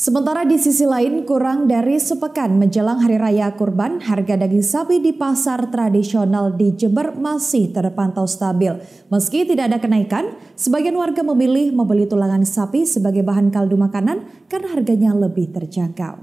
Sementara di sisi lain, kurang dari sepekan menjelang Hari Raya Kurban, harga daging sapi di pasar tradisional di Jember masih terpantau stabil. Meski tidak ada kenaikan, sebagian warga memilih membeli tulangan sapi sebagai bahan kaldu makanan karena harganya lebih terjangkau.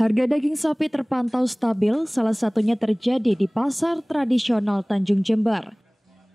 Harga daging sapi terpantau stabil, salah satunya terjadi di pasar tradisional Tanjung Jember.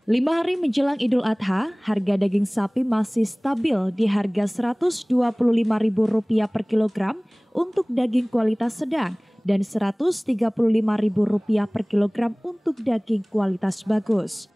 Lima hari menjelang Idul Adha, harga daging sapi masih stabil di harga Rp125.000 per kilogram untuk daging kualitas sedang dan Rp135.000 per kilogram untuk daging kualitas bagus.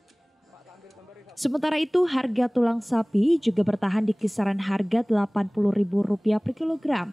Sementara itu harga tulang sapi juga bertahan di kisaran harga Rp80.000 per kilogram.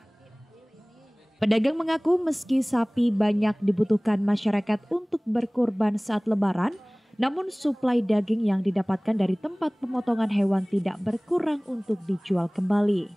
Pedagang mengaku meski sapi banyak dibutuhkan masyarakat untuk berkurban saat lebaran, namun suplai daging yang didapatkan dari tempat pemotongan hewan tidak berkurang untuk dijual kembali.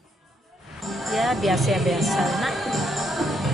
Ya biasa-biasa nak.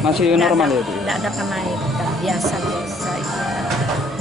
Masih normal ya Bu? Tidak ada kenaikan, biasa-biasa.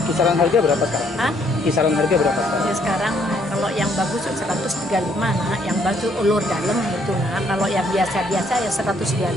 Kisaran harga berapa sekarang? Hah? Kisaran harga berapa sekarang? Ya sekarang kalau yang bagus 135 nak, yang bagus ulur dalam itu nak. Kalau yang biasa-biasa ya 135.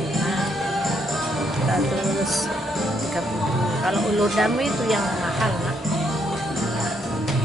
130. Kalau ulur dalam itu yang mahal nak.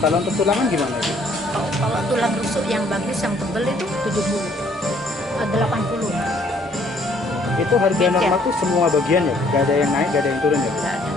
Kalau untuk tulangan gimana Bu? Kalau, kalau tulang rusuk yang bagus yang tebel itu 70. Ah, 80. Itu harga Bengkel. normal tuh semua bagian ya? Gak ada yang naik, gak ada yang turun ya? Tidak ada.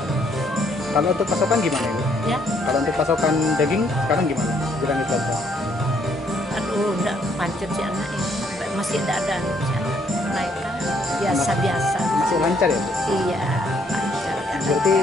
Kalau untuk pasokan gimana Bu? Ya, Kalau untuk pasokan daging sekarang gimana? Bilang itu aja. aduh enggak pancet si anak ini. Masih tidak ada si anak kenaikan. Biasa-biasa. Masih lancar ya Bu? Iya, lancar. Berarti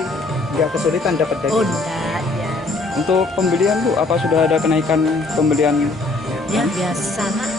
nggak kesulitan dapat daging? Oh, enggak. Untuk pembelian Bu, apa sudah ada kenaikan pembelian? Ya biasa nak.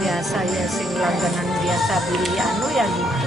Biasa ya sing langganan biasa beli anu ya gitu.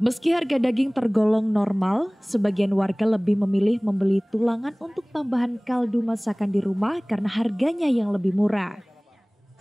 Meski harga daging tergolong normal, sebagian warga lebih memilih membeli tulangan untuk tambahan kaldu masakan di rumah karena harganya yang lebih murah.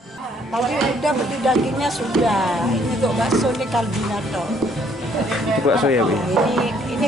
Tadi udah beli dagingnya sudah. Ini untuk bakso ini kalbinato. Itu bakso ya Bu? Ini ini ini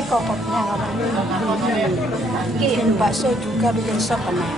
bikin bakso juga bikin sop enak.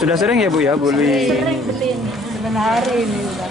Sudah sering ya Bu ya beli? Sering beli ini. Hari ini udah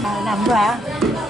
Mau nambah.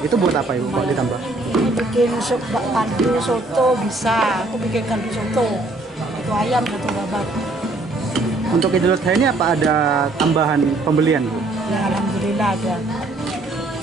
Itu buat apa Ibu kalau ditambah? Ini bikin bak- kaldu soto bisa. Aku bikin kaldu soto. Itu ayam satu babat. Untuk Idul Adha ini apa ada tambahan pembelian Bu? Ya alhamdulillah ada.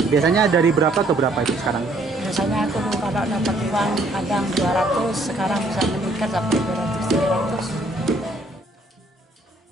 Biasanya dari berapa ke berapa itu sekarang? Biasanya aku kalau dapat uang kadang 200, sekarang bisa meningkat sampai 200 300.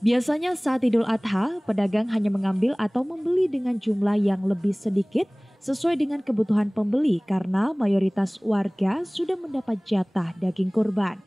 Biasanya saat Idul Adha, pedagang hanya mengambil atau membeli dengan jumlah yang lebih sedikit sesuai dengan kebutuhan pembeli karena mayoritas warga sudah mendapat jatah daging kurban.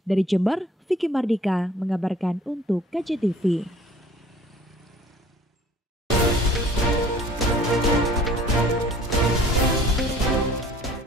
Dari Jember, Vicky Mardika mengabarkan untuk KJTV.